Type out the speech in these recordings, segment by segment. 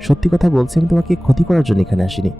সত্যি কথা বলছি, আমি তোমাকে ক্ষতি করার জন্য এখানে আসিনি।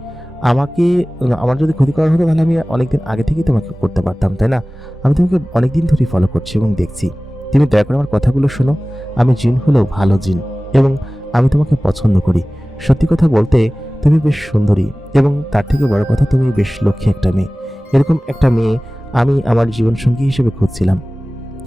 আমাকে, আমার যদি ক্ষতি করার হতো, তাহলে আমি অনেকদিন আগে থেকেই তোমাকে করতে পারতাম, তাই না? আমি তোমাকে অনেকদিন ধরেই ফলো করছি এবং দেখছি। তুমি দয়া করে আমার কথাগুলো শোনো। আমি জিন হলেও ভালো জিন এবং আমি তোমাকে পছন্দ করি। সত্যি কথা বলতে, তুমি বেশ সুন্দরী এবং তার থেকে বড় কথা, তুমি বেশ লক্ষ্মী একটা মেয়ে। এরকম একটা মেয়ে আমি আমার জীবনসঙ্গী হিসেবে খুঁজছিলাম।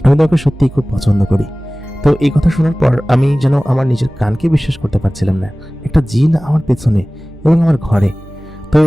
আমি তোমাকে সত্যিই খুব পছন্দ করি। তো এই কথা শোনার পর আমি যেন আমার নিজের কানকে বিশ্বাস করতে পারছিলাম না। একটা জিন আমার পেছনে এবং আমার ঘরে। তো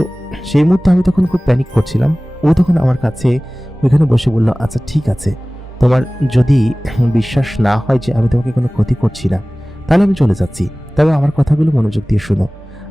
সেই মুহূর্তে আমি তখন খুব প্যানিক করছিলাম। ও তখন আমার কাছে ওইখানে বসে বলল আচ্ছা ঠিক আছে। তোমার যদি বিশ্বাস না হয় যে আমি তোমাকে কোনো ক্ষতি করছি না, তাহলে আমি চলে যাচ্ছি। তবে আমার কথাগুলো মনোযোগ দিয়ে শোনো।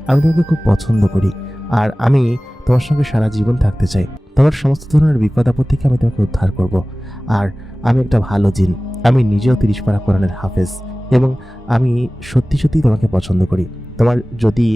আমি তোমাকে খুব পছন্দ করি। আর আমি তোমার সঙ্গে সারা জীবন থাকতে চাই। তোমার সমস্ত ধরনের বিপদ আপদ থেকে আমি তোমাকে উদ্ধার করব। আর আমি একটা ভালো জিন। আমি নিজেও তিরিশ পারা কোরআনের হাফেজ এবং আমি সত্যি সত্যি তোমাকে পছন্দ করি। তোমার যদি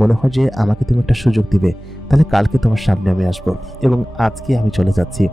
মনে হয় যে আমাকে তুমি একটা সুযোগ দিবে, তাহলে কালকে তোমার সামনে আমি আসব এবং আজকে আমি চলে যাচ্ছি।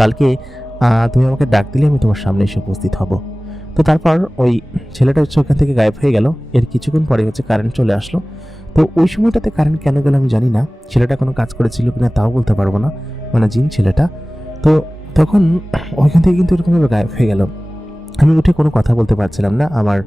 কালকে তুমি আমাকে ডাক দিলে আমি তোমার সামনে এসে উপস্থিত হব। তো তারপর ওই ছেলেটা হচ্ছে ওখান থেকে গায়েব হয়ে গেল। এর কিছুক্ষণ পরে হচ্ছে কারেন্ট চলে আসলো। তো ওই সময়টাতে কারেন্ট কেন গেল আমি জানি না। ছেলেটা কোনো কাজ করেছিল কিনা তাও বলতে পারব না। মানে জিন ছেলেটা। তো তখন ওইখান থেকে কিন্তু এরকমভাবে গায়েব হয়ে গেল। আমি উঠে কোনো কথা বলতে পারছিলাম না। আমার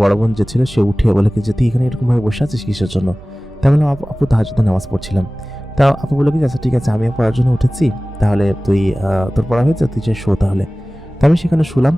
বড় বোন যে ছিল, সে উঠে বলে কি, যে তুই এখানে এরকমভাবে বসে আছিস কিসের জন্য? তাই বললাম, আপু তাহাজুদে নামাজ পড়ছিলাম। তা আপু বলে কি আচ্ছা ঠিক আছে, আমিও পড়ার জন্য উঠেছি। তাহলে তুই তোর পড়া হয়েছে? তুই যে শো তাহলে। তো আমি সেখানে শুলাম।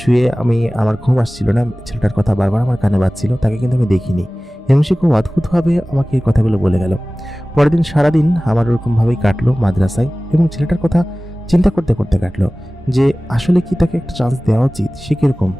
শুয়ে আমি, আমার ঘুম আসছিল না, ছেলেটার কথা বারবার আমার কানে বাজছিল, তাকে কিন্তু আমি দেখিনি। এবং সে খুব অদ্ভুতভাবে আমাকে এই কথাগুলো বলে গেল। পরের দিন সারাদিন আমার ওরকমভাবেই কাটলো মাদ্রাসায় এবং ছেলেটার কথা চিন্তা করতে করতে কাটলো যে, আসলে কি তাকে একটা চান্স দেওয়া উচিত? সে কীরকম?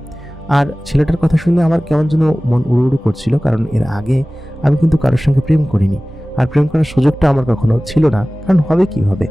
আর ছেলেটার কথা শুনে আমার কেমন যেন মন উড়ু উড়ু করছিল, কারণ এর আগে আমি কিন্তু কারোর সঙ্গে প্রেম করিনি। আর প্রেম করার সুযোগটা আমার কখনো ছিল না, কারণ হবে কি হবে?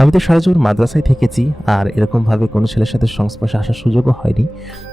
আমি তো সারা জীবন মাদ্রাসায় থেকেছি, আর এরকমভাবে কোনো ছেলের সাথে সংস্পর্শে আসার সুযোগও হয়নি।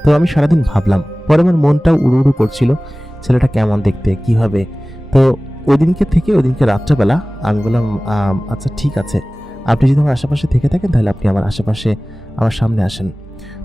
তো আমি সারাদিন ভাবলাম, পরে আমার মনটাও উড়ু উড়ু করছিল, ছেলেটা কেমন দেখতে, কি হবে? তো ওই দিনকে থেকে ওই দিনকে রাত্রেবেলা আমি বললাম আচ্ছা ঠিক আছে। আপনি যদি আমার আশেপাশে থেকে থাকেন, তাহলে আপনি আমার আশেপাশে, আমার সামনে আসেন।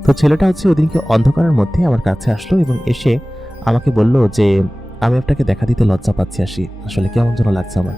তো ছেলেটা হচ্ছে ওদিনকে অন্ধকারের মধ্যে আমার কাছে আসলো এবং এসে আমাকে বলল যে, আমি আপনাকে দেখা দিতে লজ্জা পাচ্ছি আসি। আসলে কেমন যেন লাগছে আমার।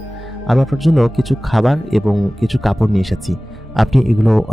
আমি আপনার জন্য কিছু খাবার এবং কিছু কাপড় নিয়ে এসেছি। আপনি এগুলো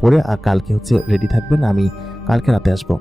পরে কালকে হচ্ছে রেডি থাকবেন। আমি কালকে রাতে আসব।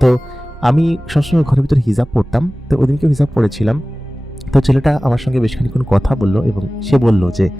তো আমি সবসময় ঘরের ভিতরে হিজাব পড়তাম তো ওদিনকে হিজাব পড়েছিলাম তো ছেলেটা আমার সঙ্গে বেশ খানিক্ষণ কথা বলল এবং সে বলল যে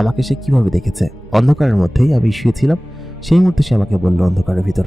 আমাকে সে কীভাবে দেখেছে? অন্ধকারের মধ্যেই আমি শুয়েছিলাম। সেই মুহূর্তে সে আমাকে বলল, অন্ধকারের ভিতর।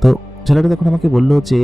তো ছেলেটা তখন আমাকে বলল যে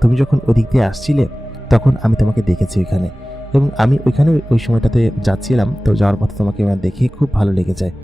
তুমি যখন ওদিক দিয়ে আসছিলে, তখন আমি তোমাকে দেখেছি ওইখানে। এবং আমি ওইখানে ওই সময়টাতে যাচ্ছিলাম। তো যাওয়ার পথে তোমাকে আমার দেখে খুব ভালো লেগে যায়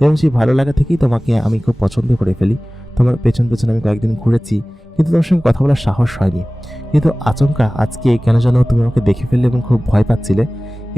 এবং সেই ভালো লাগা থেকেই তোমাকে আমি খুব পছন্দ করে ফেলি। তোমার পেছন পেছন আমি কয়েকদিন ঘুরেছি, কিন্তু তোমার সঙ্গে কথা বলার সাহস হয়নি। কিন্তু আচমকা আজকে কেন যেন তুমি আমাকে দেখে ফেললে এবং খুব ভয় পাচ্ছিলে,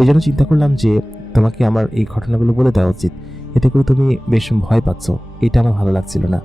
এই জন্য চিন্তা করলাম যে তোমাকে আমার এই ঘটনাগুলো বলে দেওয়া উচিত। এতে করে তুমি বেশ ভয় পাচ্ছ, এটা আমার ভালো লাগছিল না।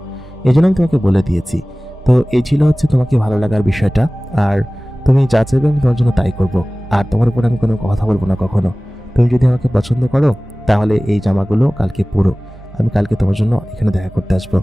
এই জন্য আমি তোমাকে বলে দিয়েছি। তো এই ছিল হচ্ছে তোমাকে ভালো লাগার বিষয়টা, আর তুমি যা চাইবে আমি তোমার জন্য তাই করব। আর তোমার উপর আমি কোনো কথা বলব না কখনো। তুমি যদি আমাকে পছন্দ করো, তাহলে এই জামাগুলো কালকে পরো। আমি কালকে তোমার জন্য এখানে দেখা করতে আসব।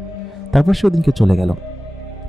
তারপর সে ওদিনকে চলে গেল।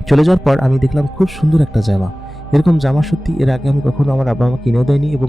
চলে যাওয়ার পর আমি দেখলাম খুব সুন্দর একটা জামা। এরকম জামা সত্যি এর আগে আমি কখনো আমার আব্বা আমা কিনেও দেয়নি এবং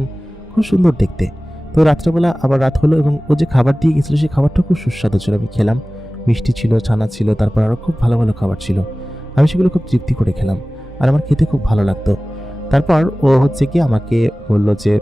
খুব সুন্দর দেখতে। তো রাত্রেবেলা আবার রাত হলো এবং ও যে খাবার দিয়ে গেছিল সেই খাবারটা খুব সুস্বাদু ছিল। আমি খেলাম, মিষ্টি ছিল, ছানা ছিল, তারপর আরও খুব ভালো ভালো খাবার ছিল। আমি সেগুলো খুব তৃপ্তি করে খেলাম। আর আমার খেতে খুব ভালো লাগতো। তারপর ও হচ্ছে কি আমাকে বলল যে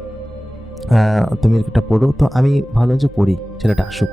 তুমি এটা পড়ো তো আমি ভাবলাম যে পড়ি ছেলেটা আসুক।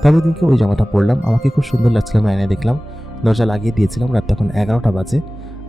তো ওদিনকে ওই জামাটা পরলাম। আমাকে খুব সুন্দর লাগছিল, আমি আয়নায় দেখলাম। দরজা লাগিয়ে দিয়েছিলাম রাত তখন এগারোটা বাজে।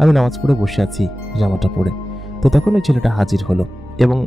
আমি নামাজ পড়ে বসে আছি জামাটা পরে। তো তখন ওই ছেলেটা হাজির হলো এবং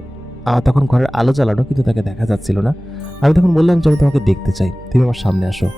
তখন ঘরের আলো জ্বালানো কিন্তু তাকে দেখা যাচ্ছিল না। আমি তখন বললাম যে আমি তোমাকে দেখতে চাই। তুমি আমার সামনে আসো।